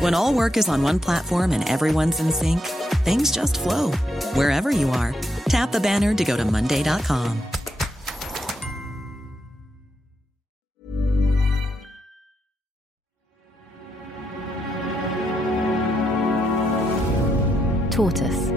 When all work is on one platform and everyone's in sync, things just flow wherever you are. Tap the banner to go to Monday.com. Tortoise.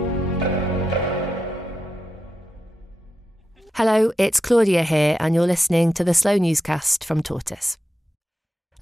Hello, it's Claudia here, and you're listening to the Slow Newscast from Tortoise.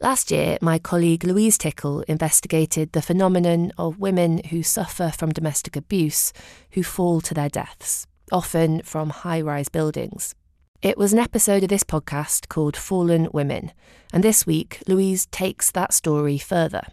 Last year, my colleague Louise Tickle investigated the phenomenon of women who suffer from domestic abuse who fall to their deaths, often from high rise buildings. It was an episode of this podcast called Fallen Women, and this week, Louise takes that story further.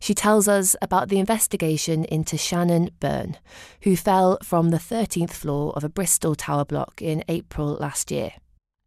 She tells us about the investigation into Shannon Byrne, who fell from the 13th floor of a Bristol tower block in April last year.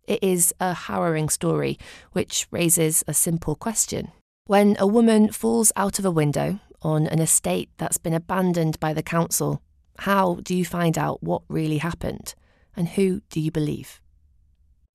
It is a harrowing story, which raises a simple question. When a woman falls out of a window on an estate that's been abandoned by the council, how do you find out what really happened? And who do you believe?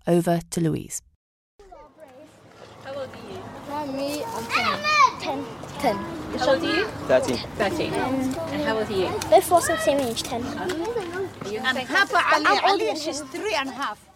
Over to Louise. How old are you? Not me, I'm 10. 10. How old are you? 13. 13. And how old are you? Both of us are the same age, 10. And I'm older. She's three and a half.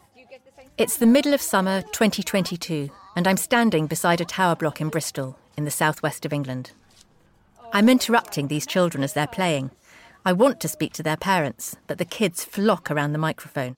It's the middle of summer 2022, and I'm standing beside a tower block in Bristol, in the southwest of England. I'm interrupting these children as they're playing. I want to speak to their parents, but the kids flock around the microphone.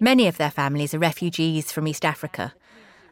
Many of their families are refugees from East Africa,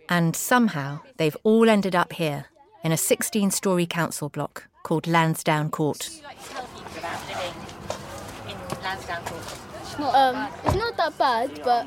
and somehow they've all ended up here in a 16 story council block called Lansdowne Court. Um, it's not that bad, but.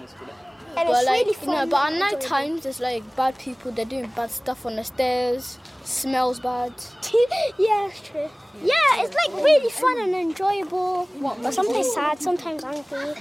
And but it's like, really you know, fun but at night times, there's like bad people. They're doing bad stuff on the stairs. Smells bad. yeah, it's true. Yeah, it's like really fun and enjoyable. But sometimes sad, sometimes angry.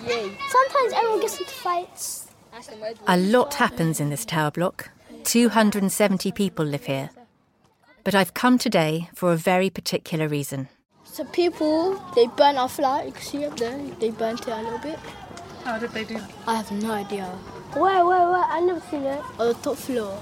Sometimes everyone gets into fights. A lot happens in this tower block. 270 people live here. But I've come today for a very particular reason. So people, they burn our flat. You can see up there. They burnt it a little bit. How did they do? I have no idea. Where, where, where? I never seen it. On the top floor.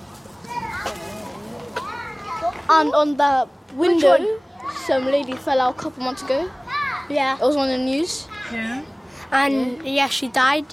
And on the window, some lady fell out a couple months ago. Yeah. It was on the news. Yeah. And yeah, she died.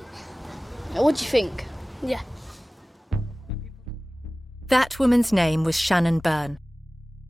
What do you think? Yeah. That woman's name was Shannon Byrne.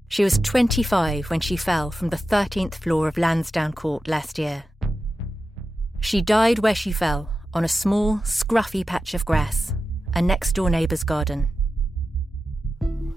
She was 25 when she fell from the 13th floor of Lansdowne Court last year. She died where she fell, on a small, scruffy patch of grass, a next door neighbour's garden.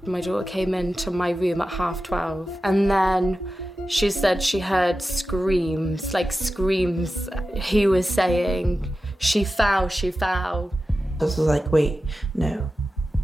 My daughter came into my room at half 12 and then she said she heard screams, like screams. He was saying, She fell, she fell. I was like, wait, no,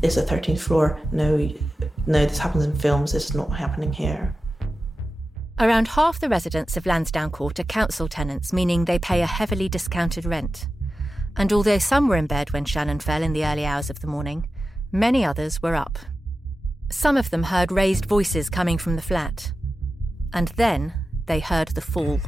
it's the 13th floor. No, no, this happens in films. It's not happening here. Around half the residents of Lansdowne Court are council tenants, meaning they pay a heavily discounted rent. And although some were in bed when Shannon fell in the early hours of the morning, many others were up. Some of them heard raised voices coming from the flat. And then they heard the fall.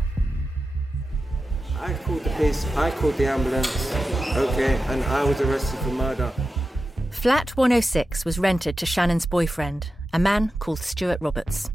I called the police, I called the ambulance, okay, and I was arrested for murder. Flat 106 was rented to Shannon's boyfriend, a man called Stuart Roberts.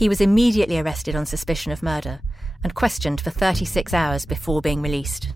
He was immediately arrested on suspicion of murder and questioned for 36 hours before being released.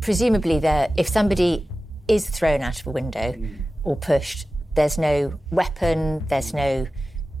presumably there if somebody is thrown out of a window mm. or pushed there's no weapon there's no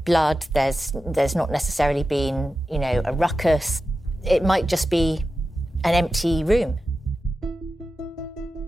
blood. There's there's not necessarily been you know a ruckus. It might just be an empty room.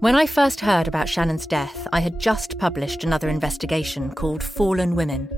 When I first heard about Shannon's death, I had just published another investigation called Fallen Women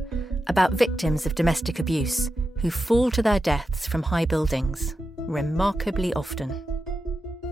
about victims of domestic abuse who fall to their deaths from high buildings, remarkably often.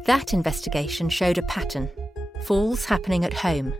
That investigation showed a pattern falls happening at home.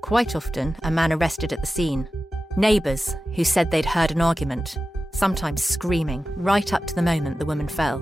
Quite often, a man arrested at the scene. Neighbours who said they'd heard an argument, sometimes screaming, right up to the moment the woman fell.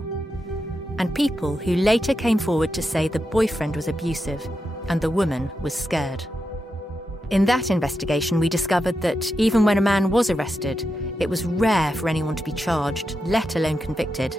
And people who later came forward to say the boyfriend was abusive and the woman was scared. In that investigation, we discovered that even when a man was arrested, it was rare for anyone to be charged, let alone convicted.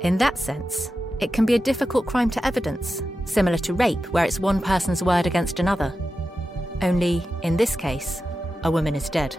In that sense, it can be a difficult crime to evidence, similar to rape, where it's one person's word against another. Only, in this case, a woman is dead.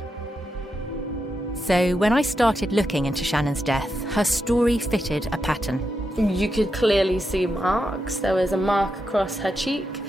So, when I started looking into Shannon's death, her story fitted a pattern. You could clearly see marks. There was a mark across her cheek,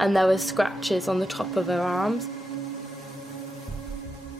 and there were scratches on the top of her arms.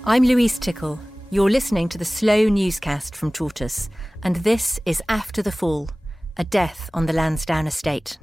I'm Louise Tickle. You're listening to the slow newscast from Tortoise, and this is After the Fall, a death on the Lansdowne estate.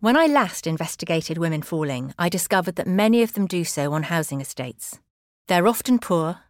When I last investigated women falling, I discovered that many of them do so on housing estates. They're often poor,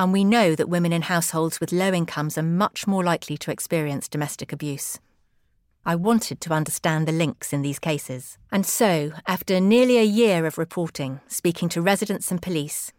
and we know that women in households with low incomes are much more likely to experience domestic abuse. I wanted to understand the links in these cases. And so, after nearly a year of reporting, speaking to residents and police,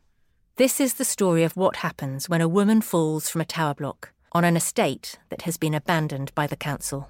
this is the story of what happens when a woman falls from a tower block on an estate that has been abandoned by the council.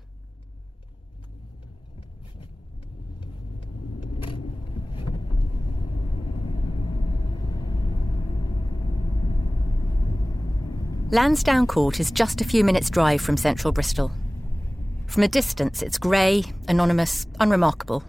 Lansdowne Court is just a few minutes' drive from central Bristol. From a distance, it's grey, anonymous, unremarkable.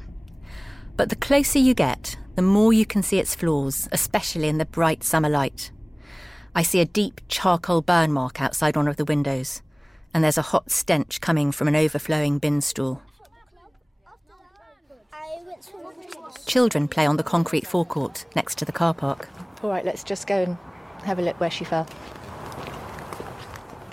But the closer you get, the more you can see its flaws, especially in the bright summer light. I see a deep charcoal burn mark outside one of the windows, and there's a hot stench coming from an overflowing bin stool. Children play on the concrete forecourt next to the car park. All right, let's just go and have a look where she fell.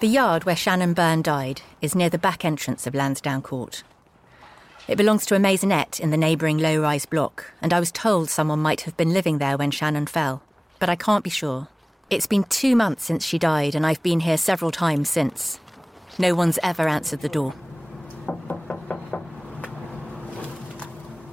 The yard where Shannon Byrne died is near the back entrance of Lansdowne Court. It belongs to a maisonette in the neighbouring low rise block, and I was told someone might have been living there when Shannon fell, but I can't be sure. It's been two months since she died, and I've been here several times since. No one's ever answered the door.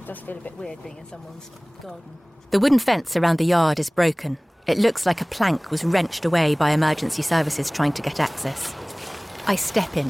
It does feel a bit weird being in someone's garden. The wooden fence around the yard is broken, it looks like a plank was wrenched away by emergency services trying to get access. I step in.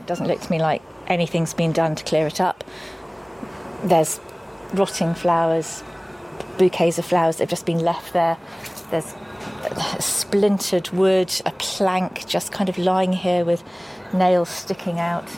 It doesn't look to me like anything's been done to clear it up. There's rotting flowers, bouquets of flowers that have just been left there. There's splintered wood, a plank just kind of lying here with nails sticking out,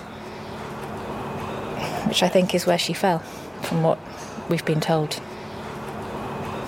which I think is where she fell, from what we've been told.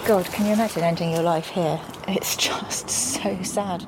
God, can you imagine ending your life here? It's just so sad.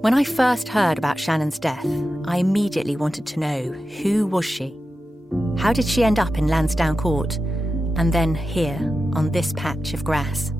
When I first heard about Shannon's death, I immediately wanted to know who was she? How did she end up in Lansdowne Court and then here on this patch of grass?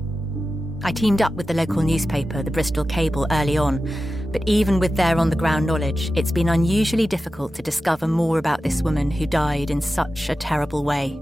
I teamed up with the local newspaper, the Bristol Cable, early on, but even with their on the ground knowledge, it's been unusually difficult to discover more about this woman who died in such a terrible way.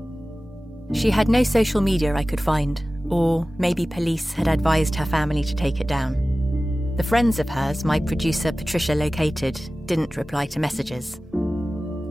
She had no social media I could find, or maybe police had advised her family to take it down. The friends of hers my producer Patricia located didn't reply to messages.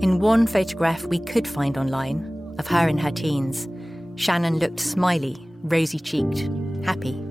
In one photograph we could find online, of her in her teens, Shannon looked smiley, rosy cheeked, happy.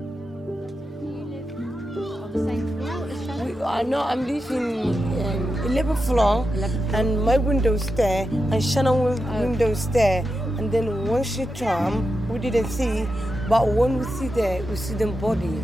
I know I'm living um, 11th floor, 11th. and my window's there, and Shannon's oh. window's there. And then when she come, we didn't see, but when we see there, we see the body.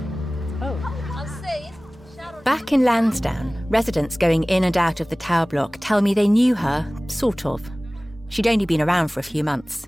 Oh. Back in Lansdowne, residents going in and out of the tower block tell me they knew her, sort of. She'd only been around for a few months.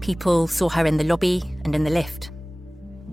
People saw her in the lobby and in the lift.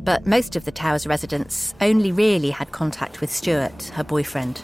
But most of the tower's residents only really had contact with Stuart, her boyfriend.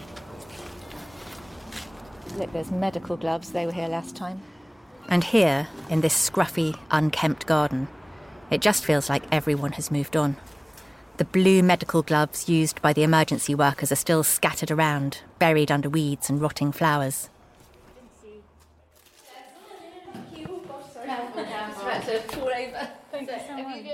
Look, there's medical gloves. They were here last time. And here, in this scruffy, unkempt garden, it just feels like everyone has moved on. The blue medical gloves used by the emergency workers are still scattered around, buried under weeds and rotting flowers.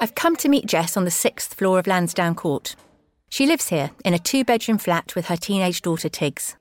I've come to meet Jess on the sixth floor of Lansdowne Court. She lives here in a two bedroom flat with her teenage daughter Tiggs.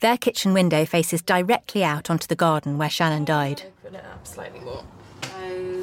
Their kitchen window faces directly out onto the garden where Shannon died. Open it up slightly more.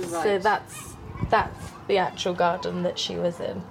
So that's that's the actual garden that she was in.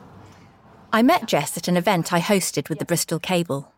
I met Jess at an event I hosted with the Bristol Cable.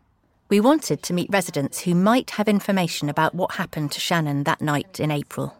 We wanted to meet residents who might have information about what happened to Shannon that night in April.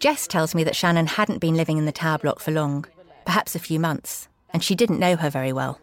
Jess tells me that Shannon hadn't been living in the tower block for long, perhaps a few months, and she didn't know her very well.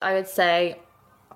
I would say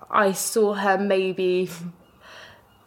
I saw her maybe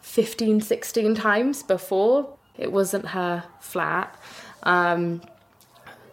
15, 16 times before. It wasn't her flat. Um,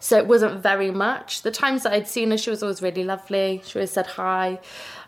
so it wasn't very much. The times that I'd seen her, she was always really lovely. She always said hi.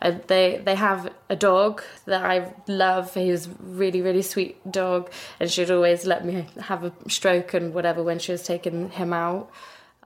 Uh, they they have a dog that I love. He was really really sweet dog, and she'd always let me have a stroke and whatever when she was taking him out.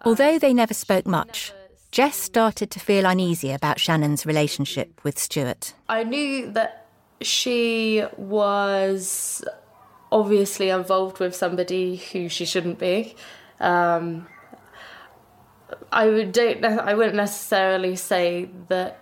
Although they never spoke much, Jess started to feel uneasy about Shannon's relationship with Stuart. I knew that she was obviously involved with somebody who she shouldn't be. Um, I would don't I wouldn't necessarily say that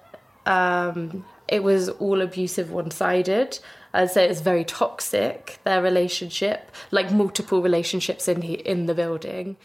um, it was all abusive one sided. I'd say it's very toxic their relationship, like multiple relationships in he, in the building.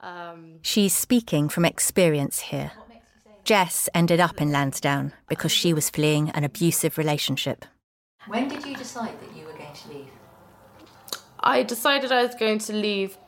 Um, She's speaking from experience here. Jess ended up in Lansdowne because she was fleeing an abusive relationship. When did you decide that you were going to leave? I decided I was going to leave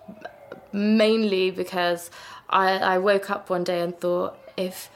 mainly because I, I woke up one day and thought, if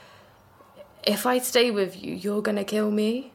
if I stay with you, you're going to kill me.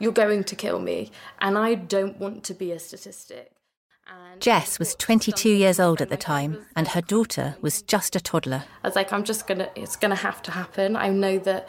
You're going to kill me, and I don't want to be a statistic. Jess was 22 years old at the time, and her daughter was just a toddler. I was like, I'm just gonna, it's gonna have to happen. I know that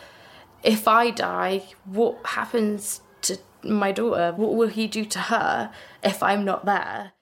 if I die, what happens to my daughter? What will he do to her if I'm not there?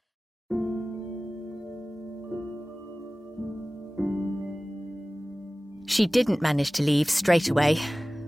She didn't manage to leave straight away.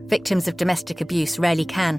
Victims of domestic abuse rarely can.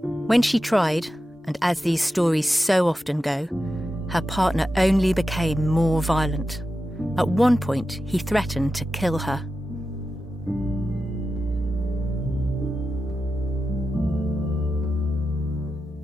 When she tried, and as these stories so often go, her partner only became more violent. At one point, he threatened to kill her.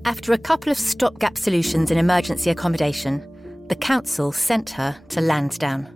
After a couple of stopgap solutions in emergency accommodation, the council sent her to Lansdowne.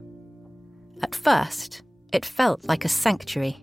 At first, it felt like a sanctuary.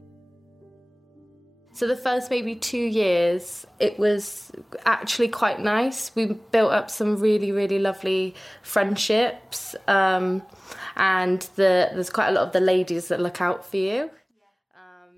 So the first maybe two years, it was actually quite nice. We built up some really, really lovely friendships, um, and the, there's quite a lot of the ladies that look out for you.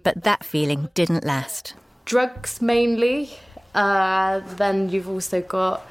But that feeling didn't last. Drugs mainly. Uh, then you've also got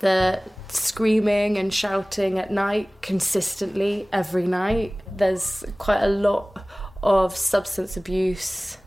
the screaming and shouting at night consistently every night. There's quite a lot of substance abuse.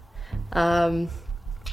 Um,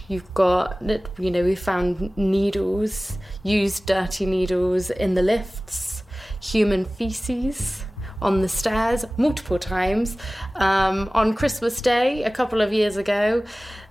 you've got, you know, we found needles, used dirty needles in the lifts, human feces on the stairs multiple times. Um, on Christmas Day, a couple of years ago,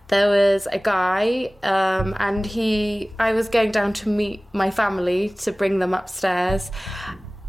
there was a guy um, and he i was going down to meet my family to bring them upstairs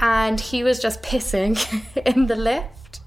and he was just pissing in the lift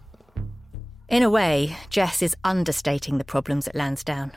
In a way, Jess is understating the problems at Lansdowne.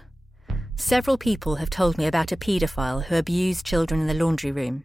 Several people have told me about a paedophile who abused children in the laundry room.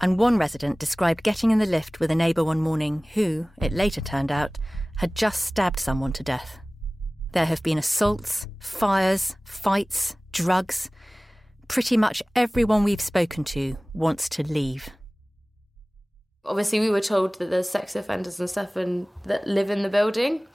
And one resident described getting in the lift with a neighbour one morning who, it later turned out, had just stabbed someone to death. There have been assaults, fires, fights, drugs. Pretty much everyone we've spoken to wants to leave. Obviously, we were told that there's sex offenders and stuff and that live in the building.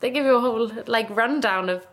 They give you a whole like rundown of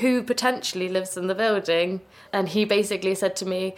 who potentially lives in the building, and he basically said to me,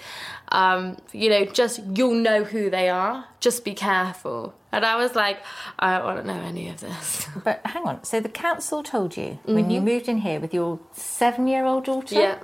um, "You know, just you'll know who they are. Just be careful." And I was like, "I don't want to know any of this." But hang on, so the council told you when you Mhm. moved in here with your seven-year-old daughter Yeah.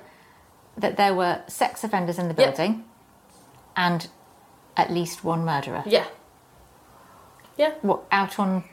that there were sex offenders in the Yeah. building and at least one murderer. Yeah. Yeah. What out on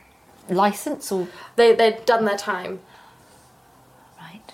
license or They they'd done their time. Right.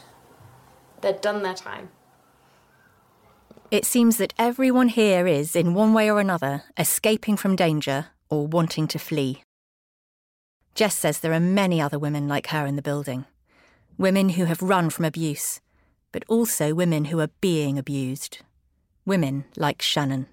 They'd done their time. It seems that everyone here is, in one way or another, escaping from danger or wanting to flee. Jess says there are many other women like her in the building. Women who have run from abuse, but also women who are being abused. Women like Shannon.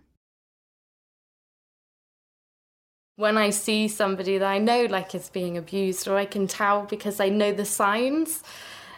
When I see somebody that I know like is being abused or I can tell because I know the signs,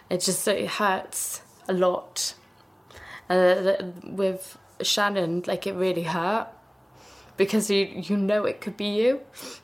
it just it hurts a lot. Uh, with Shannon, like it really hurt because you you know it could be you.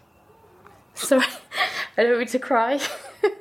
So I don't mean to cry.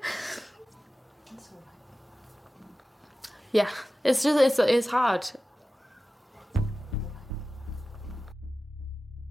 yeah, it's just it's it's hard.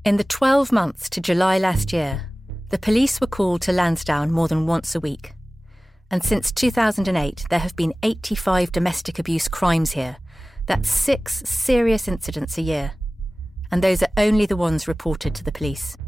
In the 12 months to July last year, the police were called to Lansdowne more than once a week. And since 2008, there have been 85 domestic abuse crimes here. That's six serious incidents a year. And those are only the ones reported to the police.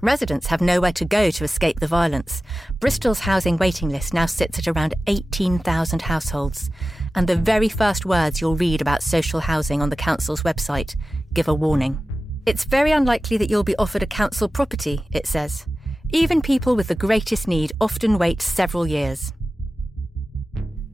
Residents have nowhere to go to escape the violence. Bristol's housing waiting list now sits at around 18,000 households. And the very first words you'll read about social housing on the council's website give a warning. It's very unlikely that you'll be offered a council property, it says. Even people with the greatest need often wait several years.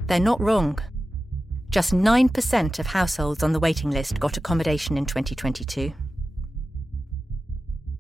They're not wrong. Just 9% of households on the waiting list got accommodation in 2022.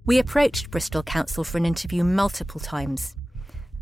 We approached Bristol Council for an interview multiple times.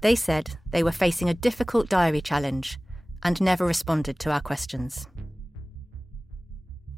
They said they were facing a difficult diary challenge and never responded to our questions.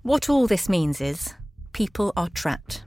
What all this means is people are trapped.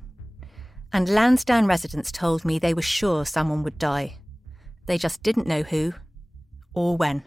And Lansdowne residents told me they were sure someone would die. They just didn't know who or when.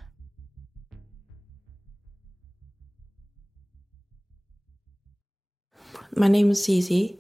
My name is Zizi.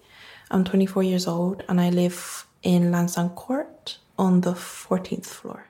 I'm 24 years old and I live in Lansdowne Court on the 14th floor.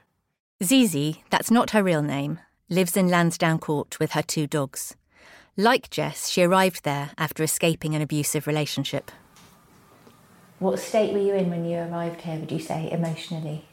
Zizi, that's not her real name, lives in Lansdowne Court with her two dogs. Like Jess, she arrived there after escaping an abusive relationship. What state were you in when you arrived here, would you say, emotionally?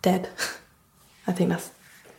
Dead. I think that's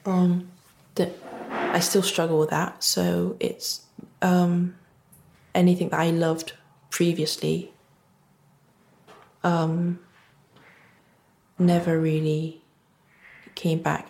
um the, I still struggle with that. So it's um anything that I loved previously um never really came back.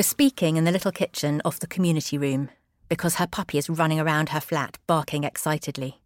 We're speaking in the little kitchen off the community room because her puppy is running around her flat, barking excitedly.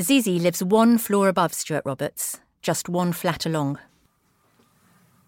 Zizi lives one floor above Stuart Roberts, just one flat along.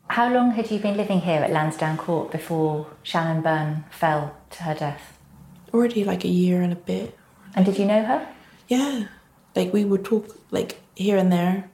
How long had you been living here at Lansdowne Court before Shannon Byrne fell to her death? Already like a year and a bit. And did you know her? Yeah. Like we would talk like here and there.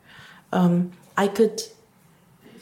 Um I could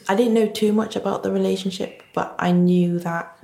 I didn't know too much about the relationship, but I knew that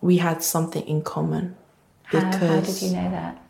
we had something in common. How, how did you know that?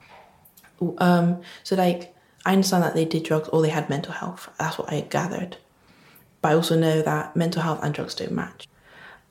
Um, so like I understand that they did drugs or they had mental health. That's what I gathered. But I also know that mental health and drugs don't match.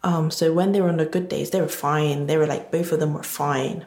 Um, so when they were on the good days, they were fine. They were like both of them were fine.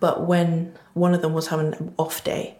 But when one of them was having an off day,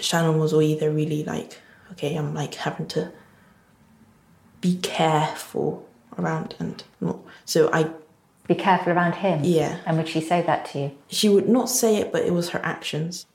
Shannon was either really like, okay, I'm like having to be careful around and not. So I Be careful around him? Yeah. And would she say that to you? She would not say it, but it was her actions.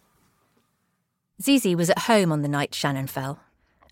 Zizi was at home on the night Shannon fell,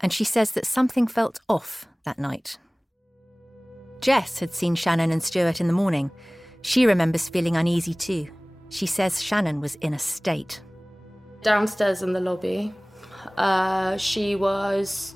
and she says that something felt off that night. Jess had seen Shannon and Stuart in the morning. She remembers feeling uneasy too. She says Shannon was in a state. downstairs in the lobby. Uh, she was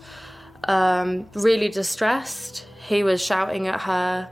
um, really distressed. He was shouting at her.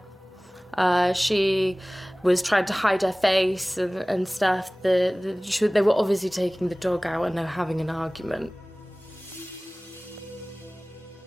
Uh, she was trying to hide her face and, and stuff. The, the, she- they were obviously taking the dog out and they were having an argument.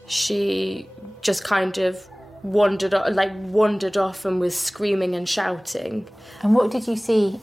she just kind of wandered like wandered off and was screaming and shouting. And what did you see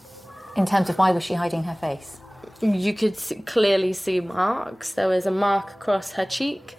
in terms of why was she hiding her face? You could clearly see marks. There was a mark across her cheek,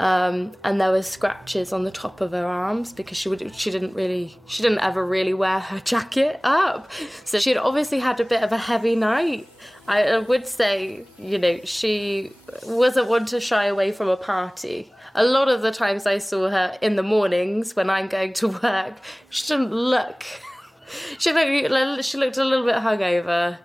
um, and there were scratches on the top of her arms because she would she didn't really she didn't ever really wear her jacket up, so she'd obviously had a bit of a heavy night. I, I would say you know she wasn't one to shy away from a party. A lot of the times I saw her in the mornings when I'm going to work, she didn't look she looked she looked a little bit hungover,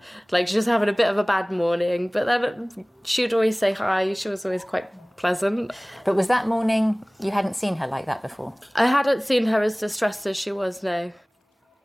like she was having a bit of a bad morning. But then she'd always say hi. She was always quite pleasant. But was that morning you hadn't seen her like that before? I hadn't seen her as distressed as she was now.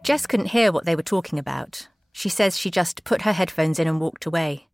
Jess couldn't hear what they were talking about. She says she just put her headphones in and walked away.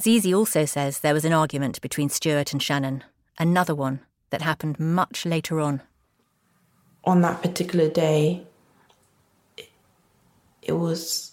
Zizi also says there was an argument between Stuart and Shannon, another one that happened much later on. On that particular day, it, it was.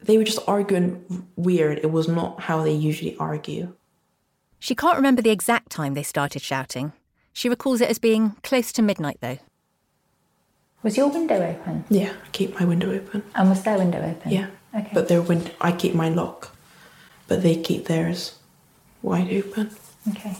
They were just arguing weird. It was not how they usually argue. She can't remember the exact time they started shouting. She recalls it as being close to midnight, though. Was your window open? Yeah, I keep my window open. And was their window open? Yeah. Okay. But their window, I keep my lock, but they keep theirs wide open. Okay.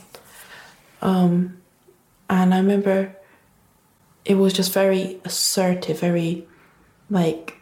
Um, and I remember it was just very assertive, very like.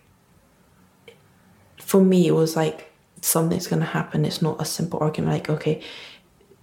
For me, it was like something's gonna happen. It's not a simple argument. Like, okay,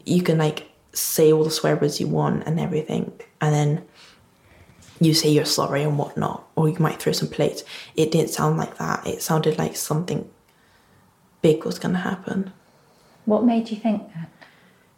you can like say all the swear words you want and everything, and then you say you're sorry and whatnot, or you might throw some plates. It didn't sound like that. It sounded like something big was gonna happen. What made you think that?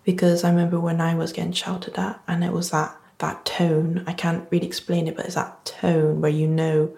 Because I remember when I was getting shouted at, and it was that that tone. I can't really explain it, but it's that tone where you know,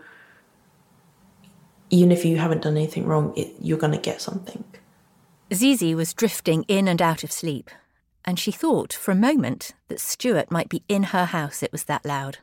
even if you haven't done anything wrong, it, you're gonna get something. Zizi was drifting in and out of sleep, and she thought for a moment that Stuart might be in her house, it was that loud.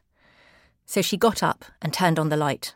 So she got up and turned on the light.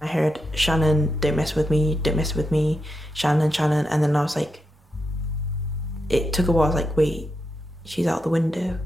I heard Shannon, don't mess with me, don't mess with me, Shannon, Shannon, and then I was like, it took a while. I was like, wait, she's out the window.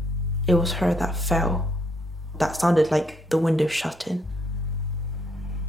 It was her that fell. That sounded like the window shutting.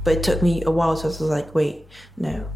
But it took me a while, so I was like, wait, no,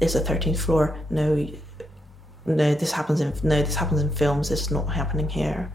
it's a thirteenth floor. No, no, this happens in no, this happens in films. It's not happening here.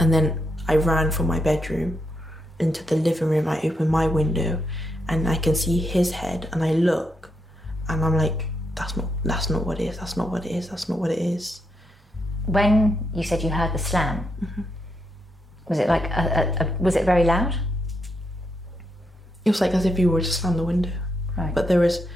And then I ran from my bedroom into the living room. I open my window, and I can see his head. And I look, and I'm like, that's not that's not what it is. That's not what it is. That's not what it is. When you said you heard the slam, mm-hmm. was it like a, a, a, was it very loud? It was like as if you were to slam the window. Right. But there was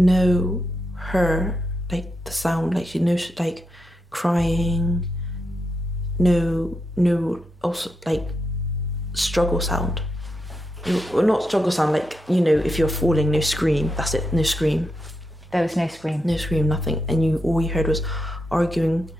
no her like the sound like she no she, like crying no no also like struggle sound. Well, not struggle sound like you know if you're falling no scream that's it no scream. There was no scream. No scream nothing. And you all you heard was arguing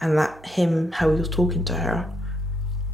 and that him how he was talking to her.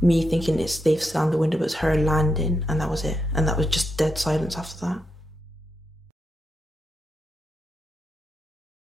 Me thinking it's they've slammed the window but it's her landing and that was it. And that was just dead silence after that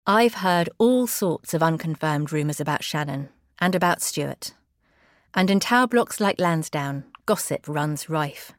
I've heard all sorts of unconfirmed rumours about Shannon and about Stuart. And in tower blocks like Lansdowne, gossip runs rife.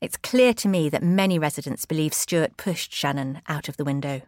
It's clear to me that many residents believe Stuart pushed Shannon out of the window.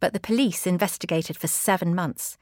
But the police investigated for seven months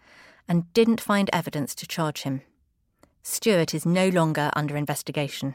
and didn't find evidence to charge him. Stuart is no longer under investigation.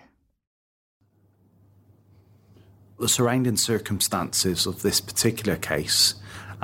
The surrounding circumstances of this particular case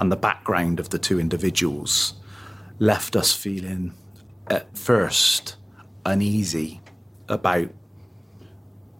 and the background of the two individuals left us feeling, at first, uneasy about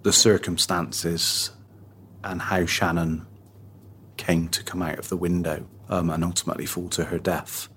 the circumstances and how Shannon came to come out of the window um, and ultimately fall to her death.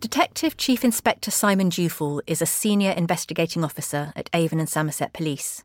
Detective Chief Inspector Simon Dewfall is a senior investigating officer at Avon and Somerset Police.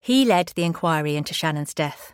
He led the inquiry into Shannon's death.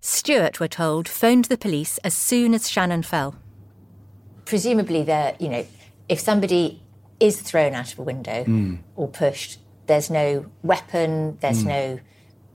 Stuart, we're told, phoned the police as soon as Shannon fell. Presumably, there, you know, if somebody is thrown out of a window Mm. or pushed, there's no weapon, there's Mm. no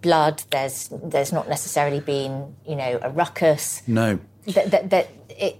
blood, there's there's not necessarily been, you know, a ruckus. No. that, that, that it,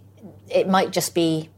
it might just be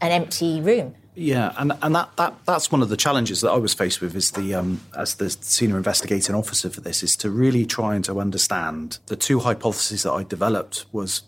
an empty room. Yeah, and and that, that that's one of the challenges that I was faced with is the um, as the senior investigating officer for this is to really trying to understand the two hypotheses that I developed was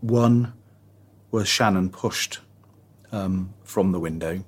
one was Shannon pushed um, from the window,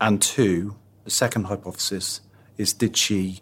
and two the second hypothesis is did she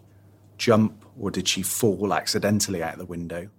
jump or did she fall accidentally out the window?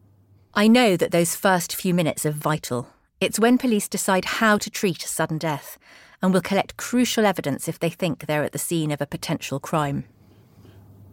I know that those first few minutes are vital. It's when police decide how to treat a sudden death and will collect crucial evidence if they think they're at the scene of a potential crime.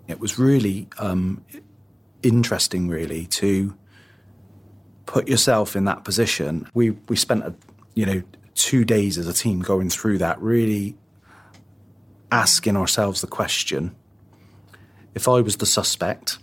It was really um, interesting, really, to put yourself in that position. We we spent a, you know two days as a team going through that, really asking ourselves the question: If I was the suspect,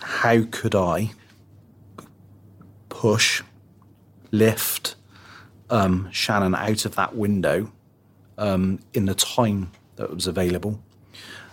how could I push lift um, Shannon out of that window um, in the time that was available,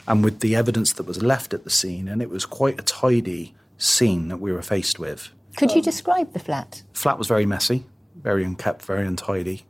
and with the evidence that was left at the scene, and it was quite a tidy scene that we were faced with. Could you describe the flat? Flat was very messy, very unkept, very untidy.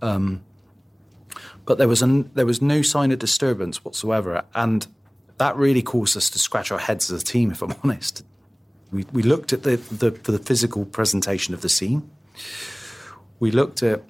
Um, but there was an, there was no sign of disturbance whatsoever, and that really caused us to scratch our heads as a team. If I'm honest, we, we looked at the, the the physical presentation of the scene. We looked at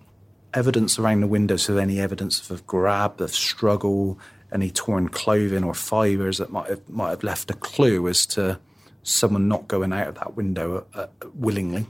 evidence around the window, so any evidence of a grab, of struggle, any torn clothing or fibres that might have, might have left a clue as to someone not going out of that window uh, willingly.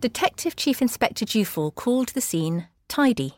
Detective Chief Inspector Dufall called the scene tidy.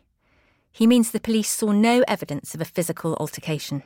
He means the police saw no evidence of a physical altercation.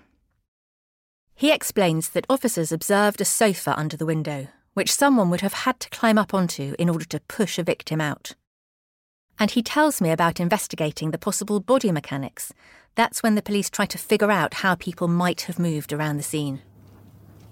He explains that officers observed a sofa under the window, which someone would have had to climb up onto in order to push a victim out. And he tells me about investigating the possible body mechanics. That's when the police try to figure out how people might have moved around the scene.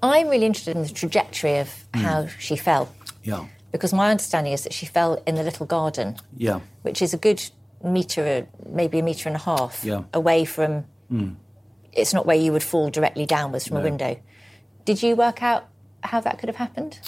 I'm really interested in the trajectory of how she fell, Yeah, because my understanding is that she fell in the little garden, yeah, which is a good metre, maybe a metre and a half Yeah. away from. Mm. It's not where you would fall directly downwards from a window. Did you work out how that could have happened?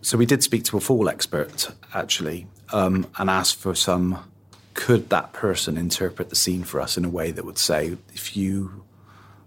So we did speak to a fall expert actually, um, and asked for some. Could that person interpret the scene for us in a way that would say, if you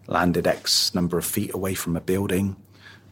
landed X number of feet away from a building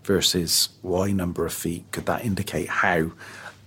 versus Y number of feet, could that indicate how?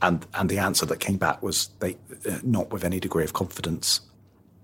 And and the answer that came back was they uh, not with any degree of confidence.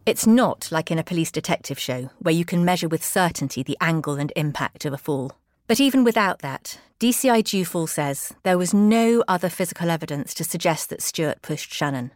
It's not like in a police detective show where you can measure with certainty the angle and impact of a fall. But even without that, DCI Dufall says there was no other physical evidence to suggest that Stuart pushed Shannon.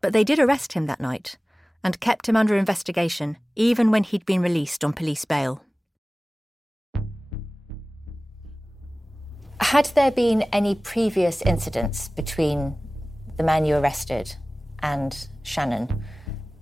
But they did arrest him that night and kept him under investigation even when he'd been released on police bail. Had there been any previous incidents between the man you arrested and Shannon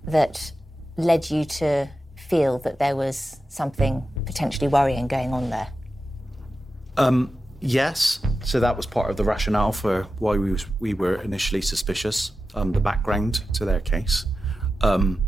that led you to feel that there was something potentially worrying going on there? Um, yes, so that was part of the rationale for why we was, we were initially suspicious. Um, the background to their case. Um,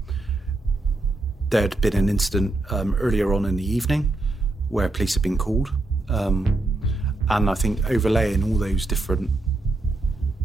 there'd been an incident um, earlier on in the evening where police had been called, um, and I think overlaying all those different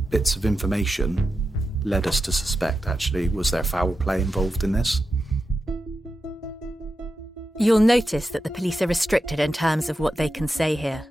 bits of information led us to suspect actually was there foul play involved in this. You'll notice that the police are restricted in terms of what they can say here.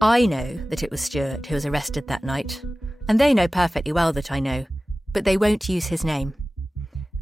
I know that it was Stuart who was arrested that night, and they know perfectly well that I know, but they won't use his name.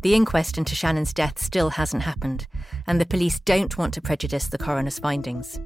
The inquest into Shannon's death still hasn't happened, and the police don't want to prejudice the coroner's findings.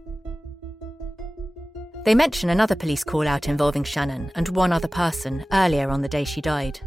They mention another police call out involving Shannon and one other person earlier on the day she died.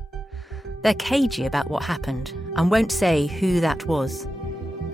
They're cagey about what happened and won't say who that was,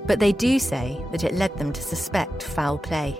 but they do say that it led them to suspect foul play.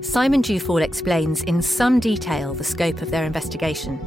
Simon Dufall explains in some detail the scope of their investigation.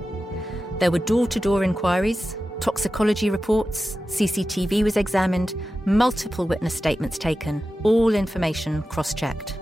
There were door to door inquiries, toxicology reports, CCTV was examined, multiple witness statements taken, all information cross checked.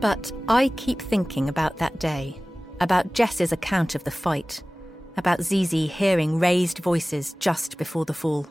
But I keep thinking about that day, about Jess's account of the fight, about Zizi hearing raised voices just before the fall.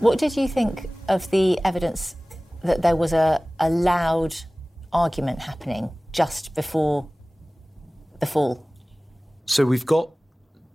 What did you think of the evidence that there was a, a loud argument happening just before the fall? So we've got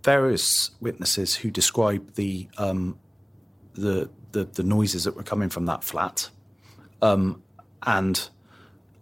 various witnesses who describe the um, the, the, the noises that were coming from that flat, um, and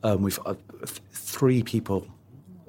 um, we've uh, three people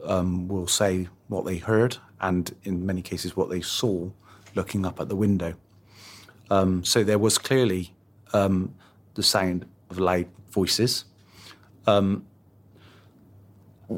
um, will say what they heard, and in many cases what they saw looking up at the window. Um, so there was clearly um, the sound of loud voices.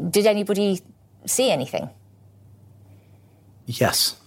Did anybody see anything? Yes.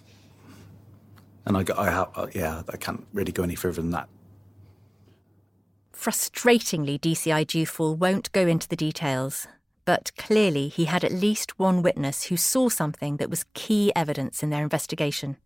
And I, I have, uh, yeah, I can't really go any further than that. Frustratingly, DCI Dewfall won't go into the details, but clearly he had at least one witness who saw something that was key evidence in their investigation.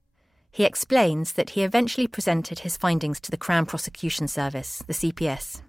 He explains that he eventually presented his findings to the Crown Prosecution Service, the CPS.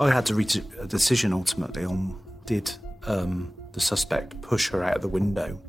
I had to reach a decision ultimately on did um, the suspect push her out of the window?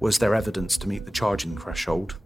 Was there evidence to meet the charging threshold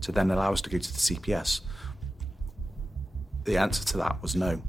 to then allow us to go to the CPS? The answer to that was no.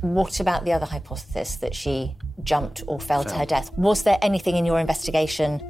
What about the other hypothesis that she jumped or fell, to her death? Was there anything in your investigation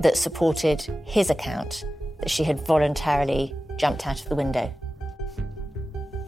that supported his account that she had voluntarily jumped out of the window?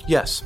Yes.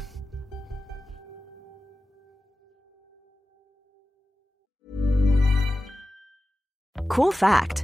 Cool fact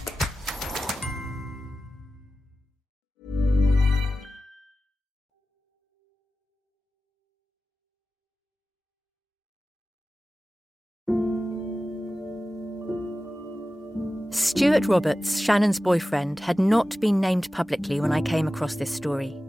Stuart Roberts, Shannon's boyfriend, had not been named publicly when I came across this story.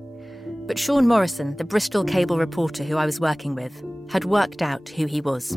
But Sean Morrison, the Bristol cable reporter who I was working with, had worked out who he was.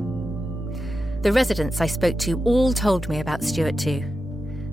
The residents I spoke to all told me about Stuart too.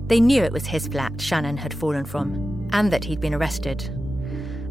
They knew it was his flat Shannon had fallen from, and that he'd been arrested.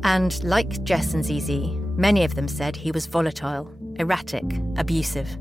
And like Jess and Zizi, many of them said he was volatile, erratic, abusive.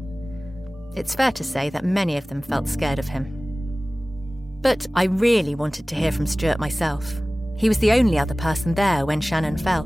It's fair to say that many of them felt scared of him. But I really wanted to hear from Stuart myself. He was the only other person there when Shannon fell.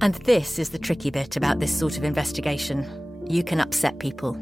And this is the tricky bit about this sort of investigation. You can upset people.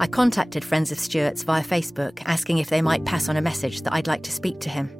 I contacted friends of Stuart's via Facebook asking if they might pass on a message that I'd like to speak to him.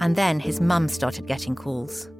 And then his mum started getting calls.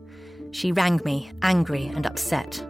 She rang me, angry and upset.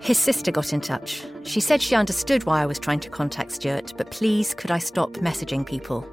His sister got in touch. She said she understood why I was trying to contact Stuart, but please could I stop messaging people?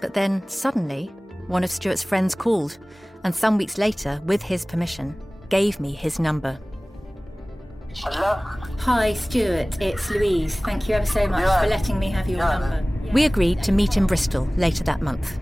But then, suddenly, one of Stuart's friends called, and some weeks later, with his permission, gave me his number. Hello? Hi, Stuart. It's Louise. Thank you ever so much for letting me have your number. We agreed to meet in Bristol later that month.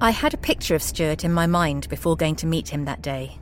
I had a picture of Stuart in my mind before going to meet him that day.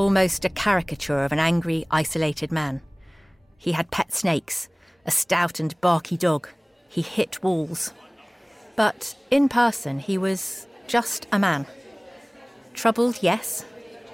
Almost a caricature of an angry, isolated man. He had pet snakes, a stout and barky dog. He hit walls. But in person, he was just a man. Troubled, yes,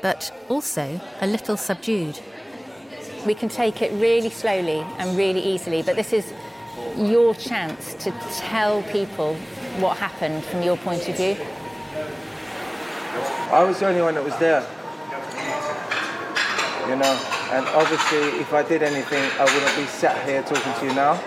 but also a little subdued. We can take it really slowly and really easily, but this is your chance to tell people what happened from your point of view? I was the only one that was there. You know, and obviously, if I did anything, I wouldn't be sat here talking to you now.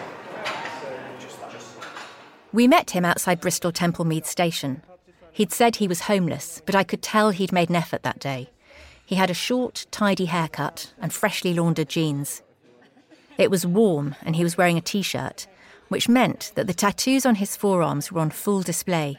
We met him outside Bristol Temple Meads station. He'd said he was homeless, but I could tell he'd made an effort that day. He had a short, tidy haircut and freshly laundered jeans. It was warm, and he was wearing a t shirt, which meant that the tattoos on his forearms were on full display.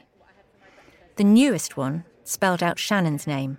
The newest one spelled out Shannon's name,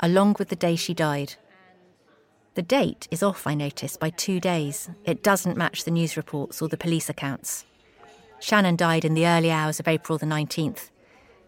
along with the day she died. The date is off, I notice, by two days. It doesn't match the news reports or the police accounts. Shannon died in the early hours of April the 19th,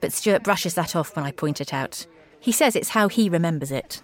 but Stuart brushes that off when I point it out. He says it's how he remembers it.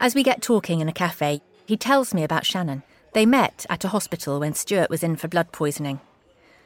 As we get talking in a cafe, he tells me about Shannon. They met at a hospital when Stuart was in for blood poisoning.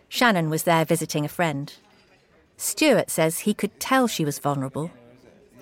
Shannon was there visiting a friend. Stuart says he could tell she was vulnerable.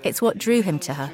It's what drew him to her.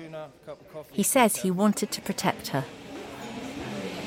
He says he wanted to protect her.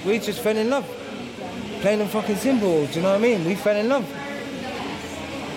We just fell in love. Plain and fucking simple, do you know what I mean? We fell in love.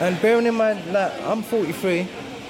And bearing in mind that I'm 43,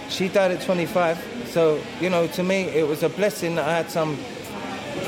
she died at 25, so, you know, to me, it was a blessing that I had some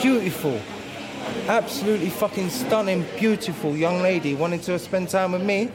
beautiful, absolutely fucking stunning, beautiful young lady wanting to spend time with me.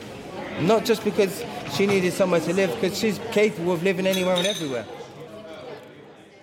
Not just because she needed somewhere to live, because she's capable of living anywhere and everywhere.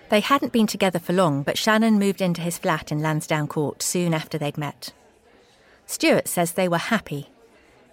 They hadn't been together for long, but Shannon moved into his flat in Lansdowne Court soon after they'd met. Stuart says they were happy.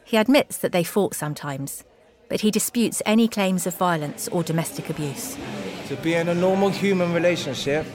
He admits that they fought sometimes, but he disputes any claims of violence or domestic abuse. To be in a normal human relationship,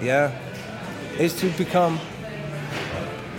yeah, is to become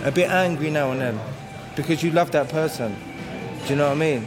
a bit angry now and then because you love that person. Do you know what I mean?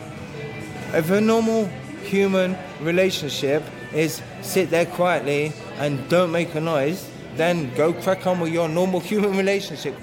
If a normal human relationship is sit there quietly and don't make a noise, then go crack on with your normal human relationship.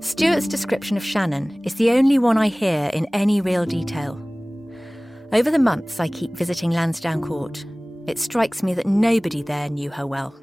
Stuart's description of Shannon is the only one I hear in any real detail. Over the months I keep visiting Lansdowne Court, it strikes me that nobody there knew her well.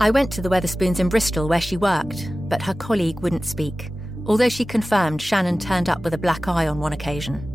I went to the Wetherspoons in Bristol where she worked, but her colleague wouldn't speak, although she confirmed Shannon turned up with a black eye on one occasion.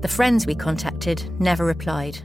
The friends we contacted never replied.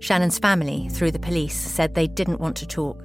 Shannon's family, through the police, said they didn't want to talk.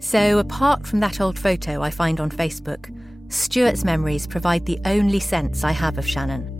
So, apart from that old photo I find on Facebook, Stuart's memories provide the only sense I have of Shannon.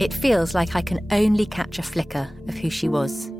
It feels like I can only catch a flicker of who she was.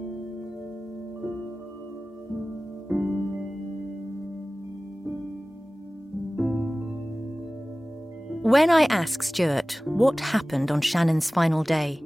When I ask Stuart what happened on Shannon's final day,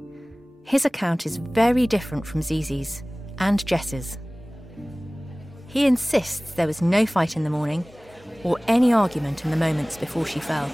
his account is very different from Zizi's and Jess's. He insists there was no fight in the morning or any argument in the moments before she fell.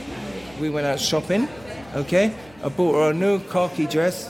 We went out shopping, okay? I bought her a new khaki dress.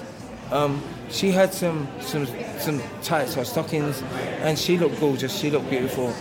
Um, she had some some some tights or stockings, and she looked gorgeous. She looked beautiful.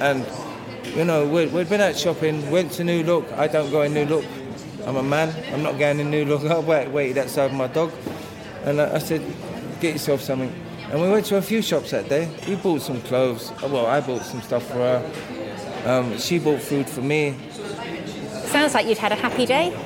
And you know, we we'd been out shopping. Went to New Look. I don't go in New Look. I'm a man. I'm not going in New Look. I wait, waited outside my dog, and I, I said, "Get yourself something." And we went to a few shops that day. We bought some clothes. Well, I bought some stuff for her. Um, she bought food for me. Sounds like you'd had a happy day.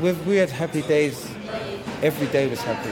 We've, we had happy days. Every day was happy.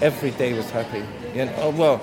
Every day was happy. Yeah, oh, well,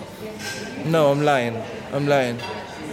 no, I'm lying. I'm lying.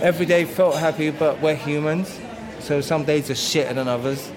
Every day felt happy, but we're humans. So some days are shitter than others.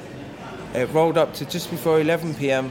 It rolled up to just before 11 p.m.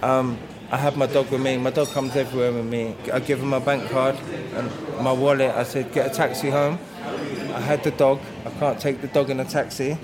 Um, I have my dog with me. My dog comes everywhere with me. I give him my bank card and my wallet. I said, get a taxi home. I had the dog. I can't take the dog in a taxi.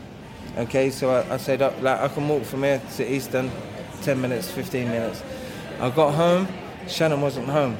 Okay, so I, I said, like, I can walk from here to Easton, 10 minutes, 15 minutes. I got home, Shannon wasn't home.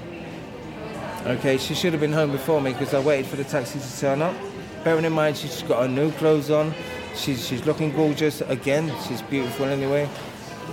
Okay, she should have been home before me because I waited for the taxi to turn up. Bearing in mind, she's got her new clothes on. She's, she's looking gorgeous again. She's beautiful anyway.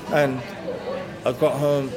And I got home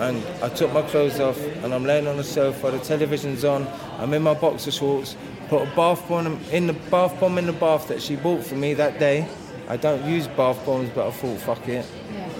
and I took my clothes off and I'm laying on the sofa, the television's on, I'm in my boxer shorts, put a bath bomb in the bath bomb in the bath that she bought for me that day. I don't use bath bombs, but I thought, fuck it,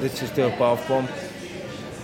let's just do a bath bomb.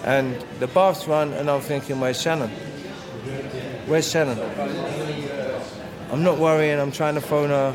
And the bath's run, and I'm thinking, where's Shannon? Where's Shannon? I'm not worrying, I'm trying to phone her.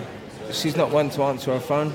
she's not one to answer her phone.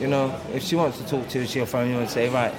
You know, if she wants to talk to you, she'll phone you and say, right.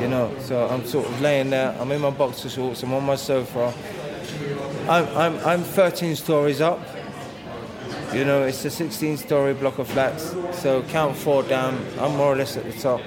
You know, so I'm sort of laying there. I'm in my boxer shorts. I'm on my sofa. I'm I'm I'm 13 stories up. You know, it's a 16-story block of flats. So count four down. I'm more or less at the top.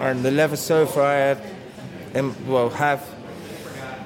And the leather sofa I had, well, have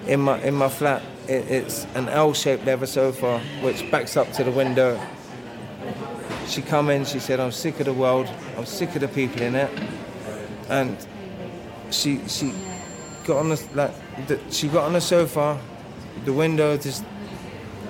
in my in my flat, it, it's an L-shaped leather sofa which backs up to the window. She come in, she said, "I'm sick of the world. I'm sick of the people in it," and she she got on the like the, she got on the sofa, the window just,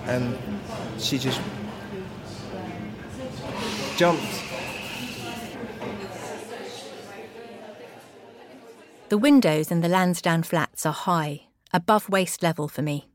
and she just jumped. The windows in the Lansdowne flats are high, above waist level for me.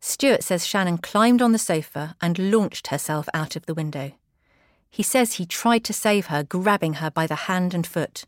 Stuart says Shannon climbed on the sofa and launched herself out of the window. He says he tried to save her, grabbing her by the hand and foot.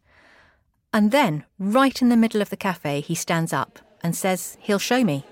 And then, right in the middle of the cafe, he stands up and says he'll show me.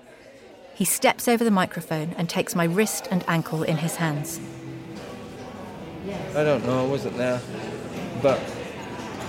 He steps over the microphone and takes my wrist and ankle in his hands. I don't know, I wasn't there. But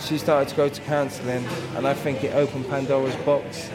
she started to go to counselling, and I think it opened Pandora's box.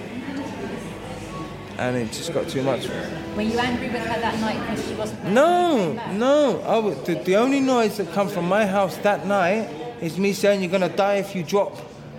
And it just got too much. Were you angry with her that night because she wasn't? No, no. I w- the, the only noise that come from my house that night is me saying you're gonna die if you drop,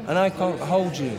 and I can't hold you.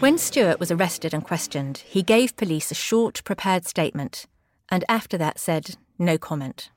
When Stuart was arrested and questioned, he gave police a short, prepared statement, and after that said no comment.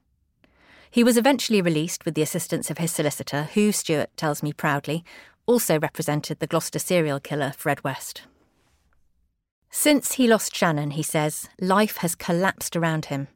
He was eventually released with the assistance of his solicitor, who, Stuart tells me proudly, also represented the Gloucester serial killer Fred West. Since he lost Shannon, he says, life has collapsed around him.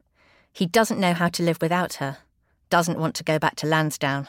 He doesn't know how to live without her, doesn't want to go back to Lansdowne,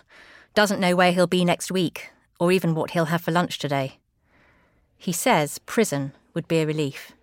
doesn't know where he'll be next week, or even what he'll have for lunch today. He says prison would be a relief.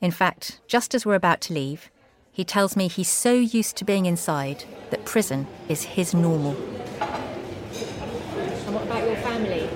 In fact, just as we're about to leave, he tells me he's so used to being inside that prison is his normal. And what about your family?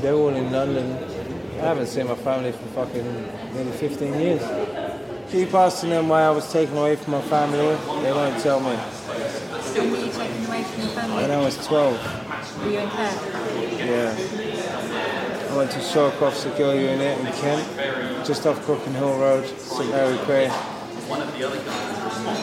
They're all in London. I haven't seen my family for fucking nearly 15 years. Keep asking them why I was taken away from my family. They won't tell me. When were you taken away from your family? When I was 12, Were you in care? yeah. I went to Shawcroft Secure Unit in Kent, just off Crockenhill Road, St Mary Cray.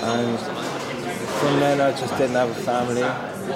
And from then I just didn't have a family. You know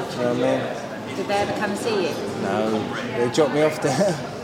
what I mean? Did they ever come and see you? No, they dropped me off there.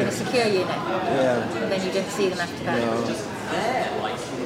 In a secure unit? Yeah. And then you didn't see them after that?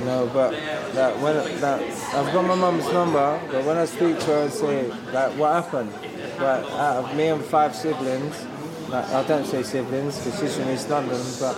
No, but that when that I've got my mum's number, but when I speak to her and say like what happened, but out of me and five siblings, like I don't say siblings because she's from East London, but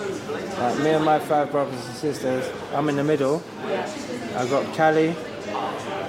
like me and my five brothers and sisters, I'm in the middle. I've got Callie,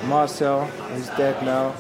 Marcel, who's dead now,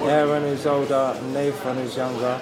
Aaron who's older, and Nathan who's younger,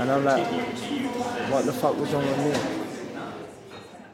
and I'm like, what the fuck was wrong with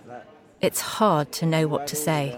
me? It's hard to know what to say.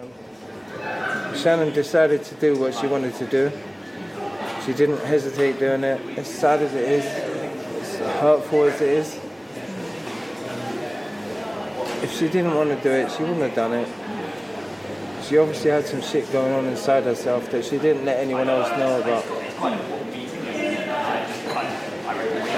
Shannon decided to do what she wanted to do. She didn't hesitate doing it. As sad as it is, as hurtful as it is. If she didn't want to do it, she wouldn't have done it. She obviously had some shit going on inside herself that she didn't let anyone else know about.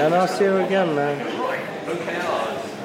And I'll see her again, man.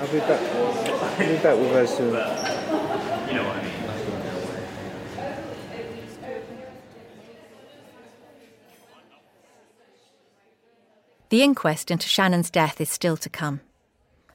I'll be back. I'll be back with her soon. You know what I mean. The inquest into Shannon's death is still to come.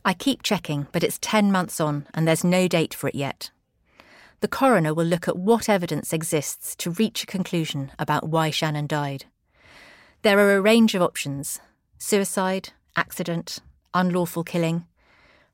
I keep checking, but it's 10 months on and there's no date for it yet. The coroner will look at what evidence exists to reach a conclusion about why Shannon died. There are a range of options suicide, accident, unlawful killing,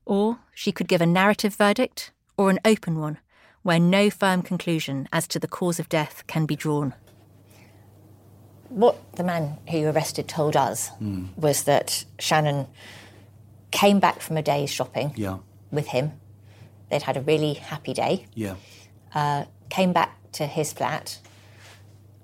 or she could give a narrative verdict or an open one where no firm conclusion as to the cause of death can be drawn. What the man who you arrested told us Mm. was that Shannon came back from a day's shopping Yeah, with him. They'd had a really happy day. yeah. Uh, came back to his flat,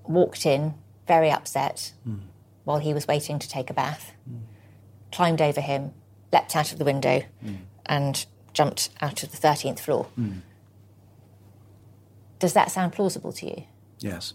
walked in, very upset, Mm. While he was waiting to take a bath. Climbed over him, leapt out of the window, Mm. and jumped out of the 13th floor. Mm. Does that sound plausible to you? Yes.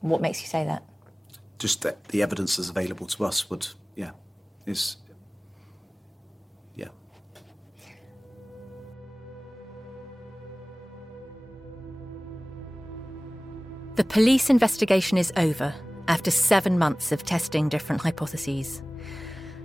What makes you say that? Just that the evidence that's available to us would, yeah, is, yeah. The police investigation is over after seven months of testing different hypotheses.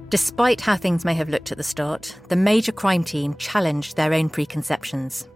Despite how things may have looked at the start, the major crime team challenged their own preconceptions.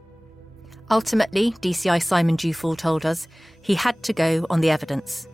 Ultimately, DCI Simon Dufall told us he had to go on the evidence,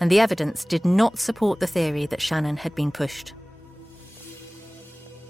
and the evidence did not support the theory that Shannon had been pushed.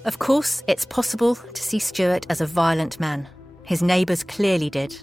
Of course, it's possible to see Stuart as a violent man. His neighbours clearly did.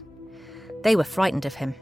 They were frightened of him.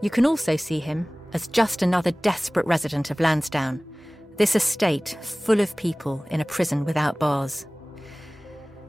You can also see him as just another desperate resident of Lansdowne, this estate full of people in a prison without bars.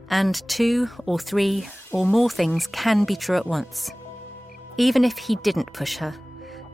And two or three or more things can be true at once. Even if he didn't push her,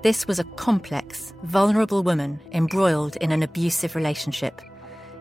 this was a complex, vulnerable woman embroiled in an abusive relationship,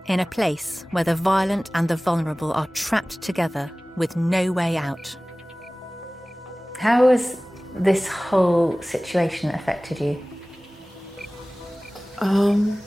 in a place where the violent and the vulnerable are trapped together with no way out. How has this whole situation affected you? Um,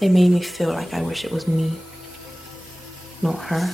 it made me feel like I wish it was me, not her,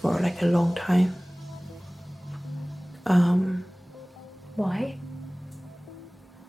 for like a long time. Um, Why?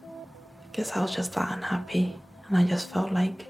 I guess I was just that unhappy, and I just felt like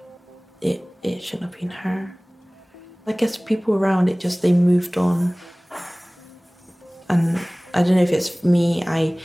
it it shouldn't have been her. I guess people around it just they moved on, and I don't know if it's me. I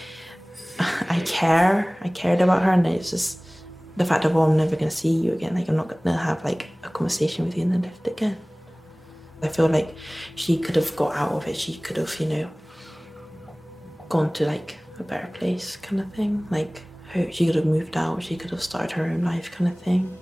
I care. I cared about her, and it's just the fact of oh, I'm never gonna see you again. Like I'm not gonna have like a conversation with you and then left again. I feel like she could have got out of it. She could have, you know, gone to like a better place, kind of thing. Like her, she could have moved out. She could have started her own life, kind of thing.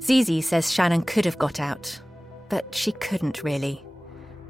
Zizi says Shannon could have got out, but she couldn't really.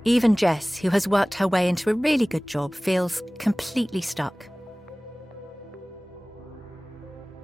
Even Jess, who has worked her way into a really good job, feels completely stuck.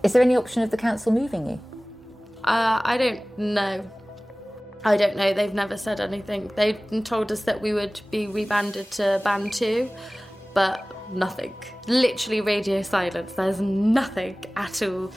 Is there any option of the council moving you? Uh, I don't know. I don't know. They've never said anything. They told us that we would be rebanded to band two, but nothing. Literally radio silence. There's nothing at all.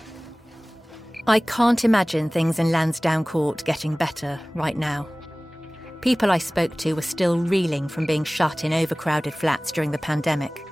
I can't imagine things in Lansdowne Court getting better right now. People I spoke to were still reeling from being shut in overcrowded flats during the pandemic.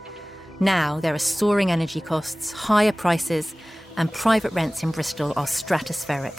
Now there are soaring energy costs, higher prices, and private rents in Bristol are stratospheric.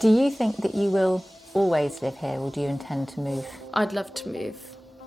Do you think that you will always live here or do you intend to move? I'd love to move.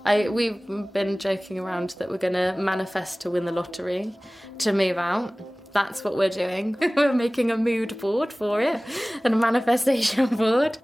I, we've been joking around that we're going to manifest to win the lottery, to move out. That's what we're doing. we're making a mood board for it and a manifestation board.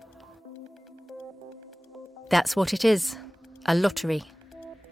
That's what it is a lottery.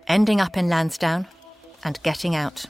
Ending up in Lansdowne and getting out.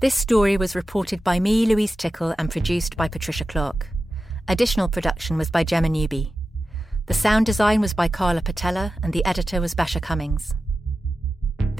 This story was reported by me, Louise Tickle, and produced by Patricia Clark. Additional production was by Gemma Newby. The sound design was by Carla Patella, and the editor was Basia Cummings.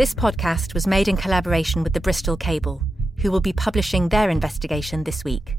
This podcast was made in collaboration with the Bristol Cable, who will be publishing their investigation this week.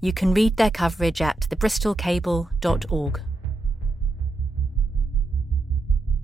You can read their coverage at thebristolcable.org.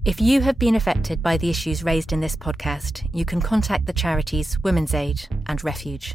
If you have been affected by the issues raised in this podcast, you can contact the charities Women's Aid and Refuge.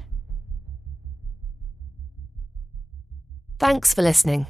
Thanks for listening.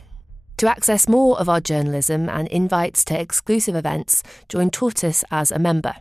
To access more of our journalism and invites to exclusive events, join Tortoise as a member.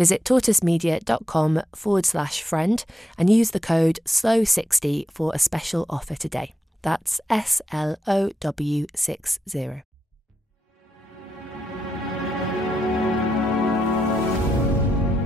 Visit tortoisemedia.com forward slash friend and use the code SLOW60 for a special offer today. That's S L O W 60.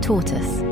Tortoise.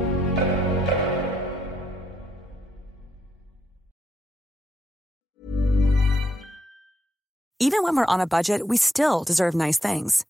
Even when we're on a budget, we still deserve nice things.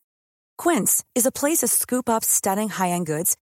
Quince is a place to scoop up stunning high end goods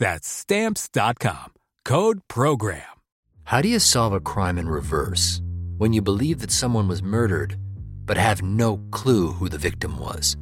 That's stamps.com. Code program. How do you solve a crime in reverse when you believe that someone was murdered but have no clue who the victim was?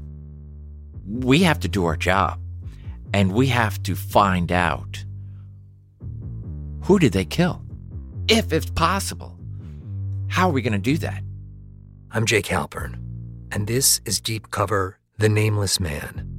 We have to do our job and we have to find out who did they kill? If it's possible. How are we going to do that? I'm Jake Halpern, and this is Deep Cover The Nameless Man.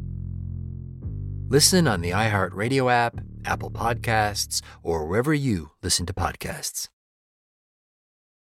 Listen on the iHeartRadio app, Apple Podcasts, or wherever you listen to podcasts.